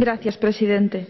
señor presidente.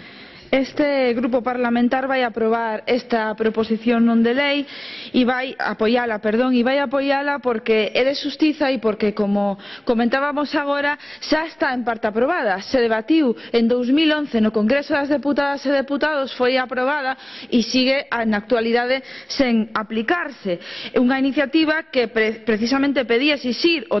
Este grupo parlamentar vai aprobar esta proposición non de lei e vai apoiala, perdón, e vai apoiala porque é de xustiza e porque, como comentábamos agora, xa está en parte aprobada. Se debatiu en 2011 no Congreso das Deputadas e Deputados, foi aprobada e sigue na actualidade sen aplicarse. Unha iniciativa que pre precisamente pedía exixir o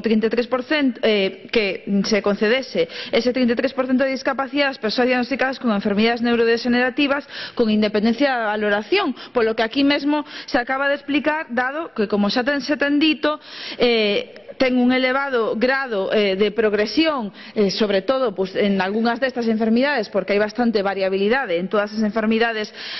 33% eh, que se concedese ese 33% de discapacidade ás persoas diagnosticadas con enfermidades neurodesarrollativas redes generativas con independencia da valoración, polo que aquí mesmo se acaba de explicar, dado que, como xa ten, se ten dito, eh, ten un elevado grado eh, de progresión, eh, sobre todo pues, en algunhas destas enfermidades, porque hai bastante variabilidade en todas as enfermidades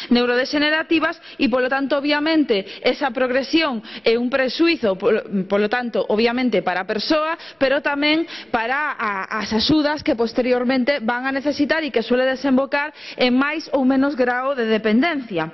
neurodegenerativas e, polo tanto, obviamente, esa progresión é un presuizo, polo, polo tanto, obviamente, para a persoa, pero tamén para a, as axudas que posteriormente van a necesitar e que suele desembocar en máis ou menos grao de dependencia.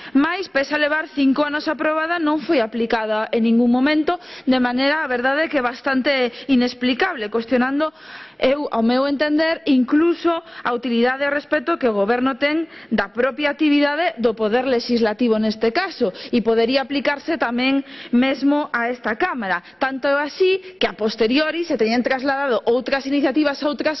Mais, pese a levar cinco anos aprobada, non foi aplicada en ningún momento, de maneira, a verdade, que bastante inexplicable, cuestionando, eu, ao meu entender, incluso a utilidade e respeto que o Goberno ten da propia actividade do Poder Legislativo neste caso, e podería aplicarse tamén mesmo a esta Cámara. Tanto é así que a posteriori se teñen trasladado outras iniciativas a outras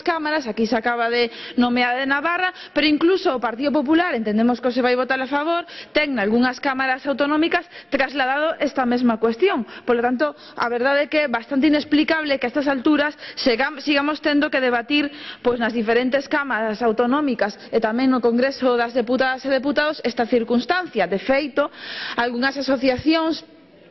cámaras, aquí se acaba de nomear de Navarra, pero incluso o Partido Popular, entendemos que se vai votar a favor, ten ten algunhas cámaras autonómicas trasladado esta mesma cuestión. Por lo tanto, a verdade é que é bastante inexplicable que a estas alturas sigamos tendo que debatir pois, nas diferentes cámaras autonómicas e tamén no Congreso das Deputadas e Deputados esta circunstancia. De feito, algunhas asociacións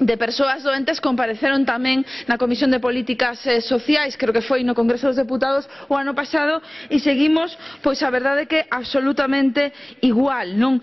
de persoas doentes compareceron tamén na Comisión de Políticas eh, Sociais, creo que foi no Congreso dos Deputados o ano pasado, e seguimos, pois a verdade que absolutamente igual, non?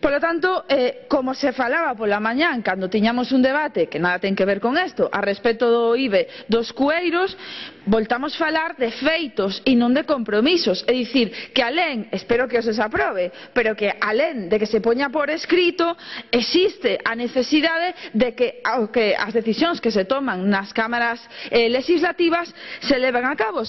Polo tanto, eh, como se falaba pola mañán, cando tiñamos un debate que nada ten que ver con isto, a respecto do IBE dos cueiros, voltamos falar de feitos e non de compromisos. É dicir, que alén, espero que os desaprobe, pero que alén de que se poña por escrito, existe a necesidade de que, que as decisións que se toman nas cámaras eh, legislativas se leven a cabo,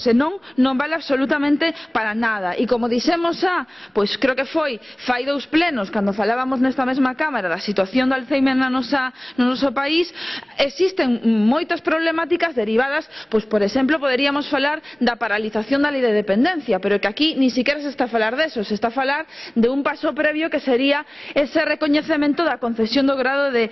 senón non vale absolutamente para nada. E como dixemos a, pois creo que foi fai dous plenos cando falábamos nesta mesma Cámara da situación do Alzheimer na nosa, no noso país, existen moitas problemáticas derivadas, pois, por exemplo, poderíamos falar da paralización da lei de dependencia, pero que aquí ni siquiera se está a falar deso, se está a falar de un paso previo que sería ese recoñecemento da concesión do grado de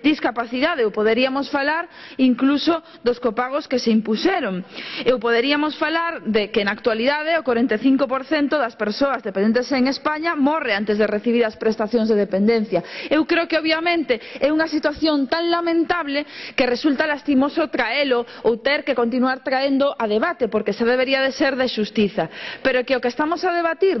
discapacidade, ou poderíamos falar incluso dos copagos que se impuseron. Ou poderíamos falar de que na actualidade o 45% das persoas dependentes en España morre antes de recibir as prestacións de dependencia. Eu creo que obviamente é unha situación tan lamentable que resulta lastimoso traelo ou ter que continuar traendo a debate porque se debería de ser de xustiza. Pero que o que estamos a debatir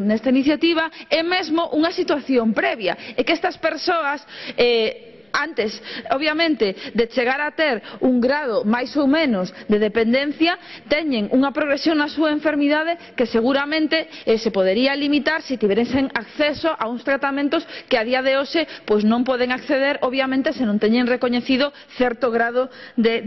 nesta iniciativa é mesmo unha situación previa e que estas persoas eh, antes, obviamente, de chegar a ter un grado máis ou menos de dependencia, teñen unha progresión na súa enfermidade que seguramente eh, se podería limitar se tiveresen acceso a uns tratamentos que a día de hoxe pois non poden acceder, obviamente, se non teñen recoñecido certo grado de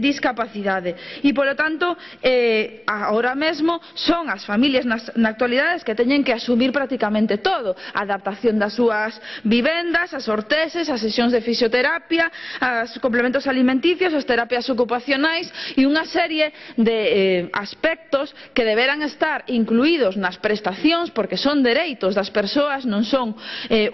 discapacidade. E, polo tanto, eh, ahora mesmo son as familias nas, na actualidade que teñen que asumir prácticamente todo, a adaptación das súas vivendas, as orteses, as sesións de fisioterapia, terapia, as complementos alimenticios, as terapias ocupacionais e unha serie de eh, aspectos que deberán estar incluídos nas prestacións porque son dereitos das persoas, non son eh,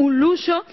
un luxo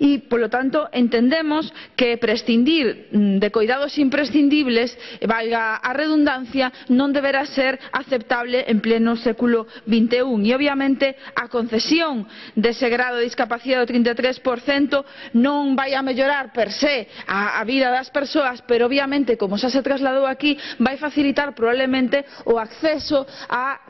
e, por lo tanto, entendemos que prescindir mm, de coidados imprescindibles, eh, valga a redundancia, non deberá ser aceptable en pleno século XXI. E, obviamente, a concesión dese grado de discapacidade do 33% non vai a mellorar per se a, a vida das persoas, pero, obviamente, como xa se trasladou aquí, vai facilitar probablemente o acceso a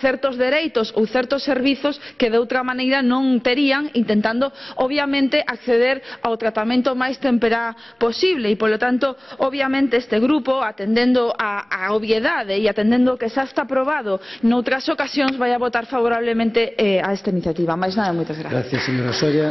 certos dereitos ou certos servizos que de outra maneira non terían intentando obviamente acceder acceder ao tratamento máis temperá posible e, polo tanto, obviamente este grupo, atendendo a, a obviedade e atendendo que xa está aprobado noutras ocasións, vai a votar favorablemente eh, a esta iniciativa. Mais nada, moitas gracias. Gracias, señora Soria.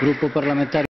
Grupo Parlamentario